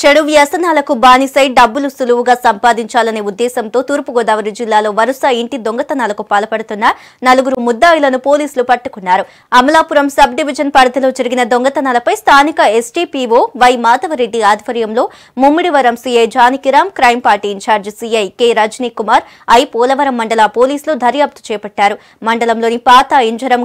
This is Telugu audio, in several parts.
చెడు వ్యసనాలకు బానిసై డబ్బులు సులువుగా సంపాదించాలనే ఉద్దేశంతో తూర్పుగోదావరి జిల్లాలో వరుస ఇంటి దొంగతనాలకు పాల్పడుతున్న నలుగురు ముద్దాయిలను పోలీసులు పట్టుకున్నారు. అమలాపురం సబ్ డివిజన్ పరిధిలో జరిగిన దొంగతనాలపై స్థానిక ఎస్టీపీఓ వై మాధవరెడ్డి ఆధ్వర్యంలో Mummidivaram CI Janakiram crime party incharge CI K Rajani Kumar I Polavaram మండల పోలీసులు దర్యాప్తు చేపట్టారు. మండలంలోని పాత ఇంజరం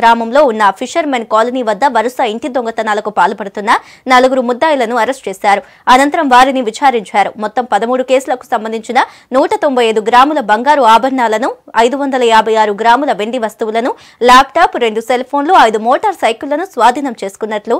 గ్రామంలో ఉన్న ఫిషర్మెన్ కాలనీ వద్ద వరుస ఇంటి దొంగతనాలకు పాల్పడుతున్న నలుగురు ముద్దాయిలను అరెస్ట్ చేశారు. అనంతరం వారిని విచారించారు. మొత్తం పదమూడు కేసులకు సంబంధించిన నూట తొంభై ఐదు గ్రాముల బంగారు ఆభరణాలను ఐదు వందల యాభై ఆరు గ్రాముల వెండి వస్తువులను ల్యాప్టాప్ రెండు సెల్ ఫోన్లు ఐదు మోటార్ సైకిళ్ళను స్వాధీనం చేసుకున్నట్లు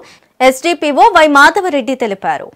ఎస్డీపీఓ వై మాధవరెడ్డి తెలిపారు.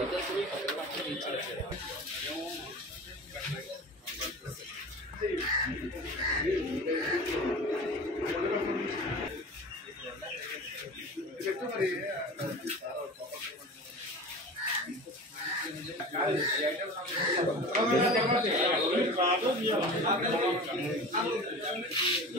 我 这个是那个什么，我这个是，我这个是，我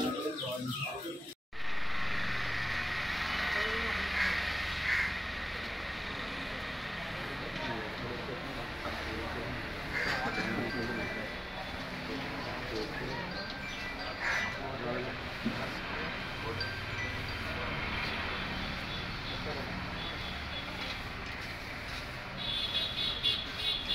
这个是。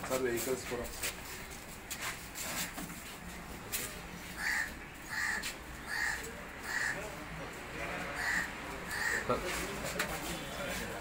సార్ వెహికల్స్ కూడా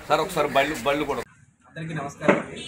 సార్ ఒకసారి బళ్ళు బళ్ళు కూడా. అందరికీ నమస్కారం అండి.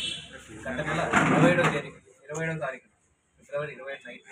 గత నెల ఇరవై ఏడో తేదీ ఇరవై ఏడో తారీఖు ఫిబ్రవరి ఇరవై ఐదు night.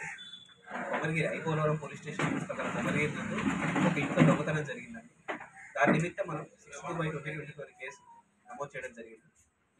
Komarigiri I Polavaram police station ప్రకారం కొమరిగిరి నందు ఒక ఇంట్లో దొంగతనం జరిగిందండి. దాని నిమిత్తం మనం sixty by twenty twenty four case నమోదు చేయడం జరిగింది.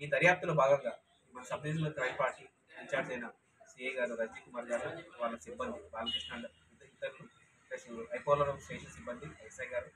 ఈ దర్యాప్తులో భాగంగా మన sub divisional crime party incharge అయిన సిఐ గారు రజనీ కుమార్ గారు వాళ్ళ సిబ్బంది బాలకృష్ణ అండ్ ఇద్దరు ప్లస్ ఐపోలవరం స్టేషన్ సిబ్బంది ఎస్ఐ గారు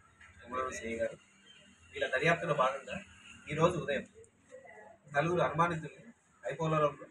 కొమరవరం సిఐ గారు. వీళ్ళ దర్యాప్తులో భాగంగా ఈరోజు ఉదయం నలుగురు అనుమానితులు ఐపోలవరంలో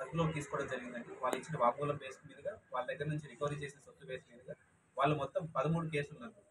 అదుపులోకి తీసుకోవడం జరిగిందండి. వాళ్ళు ఇచ్చిన వాగ్మూలం బేస్ మీదుగా వాళ్ళ దగ్గర నుంచి రికవరీ చేసిన సొత్తు బేస్ మీదుగా వాళ్ళు మొత్తం పదమూడు కేసులు ఉన్నారు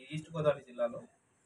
ఈ ఈస్ట్ గోదావరి జిల్లాలో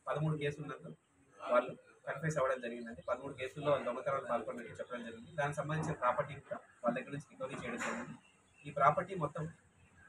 పదమూడు కేసులు ఉన్నందు వాళ్ళు కన్ఫ్యూస్ అవ్వడం జరిగిందండి. పదమూడు కేసుల్లో వాళ్ళు దొంగతనాలు పాల్పడినట్టు చెప్పడం జరిగింది. దానికి సంబంధించిన ప్రాపర్టీ కూడా వాళ్ళ దగ్గర నుంచి రికవరీ చేయడం జరిగింది. ఈ ప్రాపర్టీ మొత్తం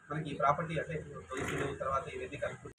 మనకి ఈ ప్రాపర్టీ అంటే పొలిసులు తర్వాత ఇవన్నీ కలుపు